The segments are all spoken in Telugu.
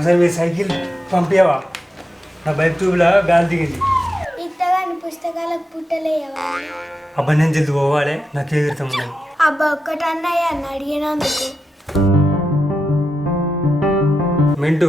ఒకసారి మీ సైకిల్ పంపించవా నా బైక్ ట్యూబ్లో గాలి దిగింది. ఇత్తగాని పుస్తకాలకు పుట్టలేయవా అబ్బా నేను జల్ది పోవాలి. నాకు ఉన్నది అబ్బా ఒక్కటి అన్నయ్య అని అడిగినందుకు. మింటూ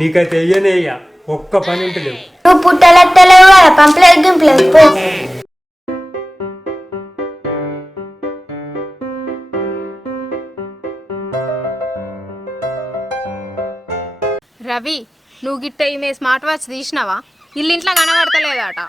నీకైతే వెయ్యనే అయ్యా ఒక్క పని ఉంటలేవు నువ్వు పుట్టలెత్తలేవు కదా పంపలేదు గింపలేదు పో. రవి నువ్వు గిట్ట ఈమె స్మార్ట్ వాచ్ తీసినావా? ఇల్లు ఇంట్లో కనబడతలేదట.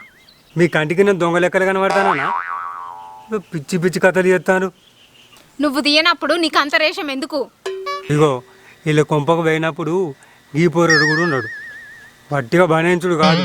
మీ కంటికి నేను దొంగ లెక్కలు కనబడతానా పిచ్చి పిచ్చి కథలు చెప్తాను నువ్వు తీయనప్పుడు నీకు అంత రేషం ఎందుకు? ఇగో వీళ్ళ కొంపకు పోయినప్పుడు ఈ పోరుడు కూడా ఉన్నాడు. వట్టిగా బనేంచుడు కాదు.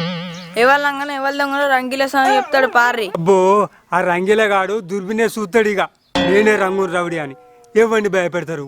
ఎవరి లంగన ఎవరి దొంగలో రంగిల స్వామి చెప్తాడు పార్రి. అబ్బో ఆ రంగిలగాడు దుర్బినే చూస్తాడు ఇక నేనే రంగు రవిడి అని. ఎవరిని భయపెడతారు?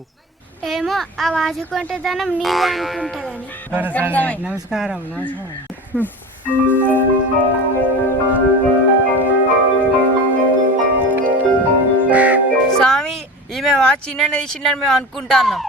ఏమో ఆ వాచుకుంటే నీదే అనుకుంటుందని నమస్కారం నమస్కారం. స్వామి ఈమె వా చిన్న తీసిందని మేము అనుకుంటాన్నాం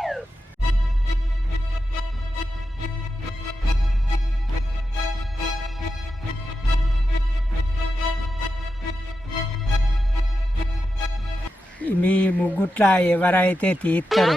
మీ ముగ్గుట్ల ఎవరైతే తీస్తారో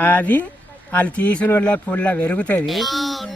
అది వాళ్ళు తీసిన వాళ్ళ పుల్ల పెరుగుతుంది.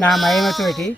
నా మహిమతోటి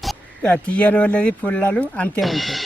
తీయని వాళ్ళది పుల్లలు అంతే ఉంటాయి.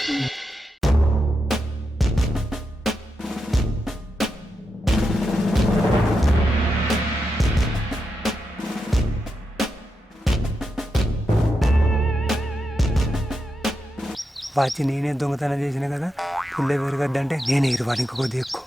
వాచి నేనే దొంగతనం చేసిన కదా పుల్లె పెరగద్దంటే నేనే ఇరవాలి ఇంకొకటి ఎక్కువ.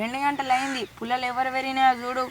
రెండు గంటలు అయింది పుల్లలు ఎవరు పెరిగినాయో చూడు.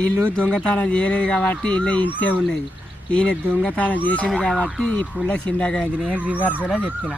వీళ్ళు దొంగతనం చేయలేదు కాబట్టి వీళ్ళు ఇంతే ఉన్నది. ఈయన దొంగతనం చేసింది కాబట్టి ఈ పుల్ల చిన్నగా అయింది నేను రివర్స్లో చెప్పిన.